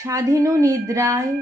স্বাধীন নিদ্রায়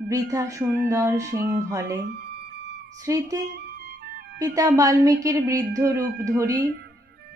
বৃথা সুন্দর সিংহলে। স্মৃতি, পিতা বাল্মীকির বৃদ্ধ রূপ ধরি,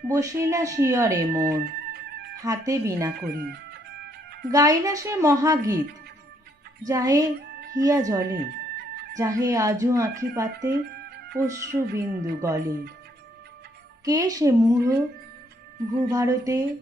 বসিলা শিয়রে মোর, হাতে বিনা করি। গাইলা সে মহাগীত, যাহে হিয়া জলে, যাহে আজও আঁখি পাতে অশ্রু বিন্দু গলে। কে সে মূঢ়, ভূভারতে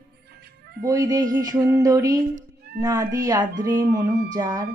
বৈদেহী সুন্দরী নাদি আদ্রে মনোজার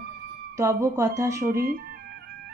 তব কথা সরি।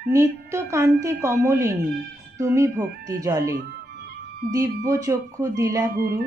নিত্য কান্তি কমলিনী, তুমি ভক্তি জলে। দিব্য চক্ষু দিলা গুরু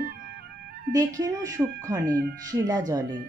দেখিনু সূক্ষণে শিলা জলে।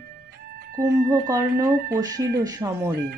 কুম্ভকর্ণ পশিল সমরে,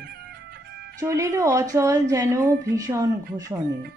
চলিল অচল যেন ভীষণ ঘোষণে।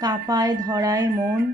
কাপায় ধরায় মন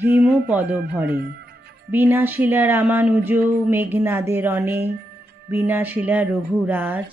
ভীম পদ ভরে বিনাশিলা রামানুজ মেঘনাদে রণে বিনাশিলা রঘুরাজ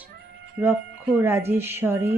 রক্ষ রাজেশ্বরে।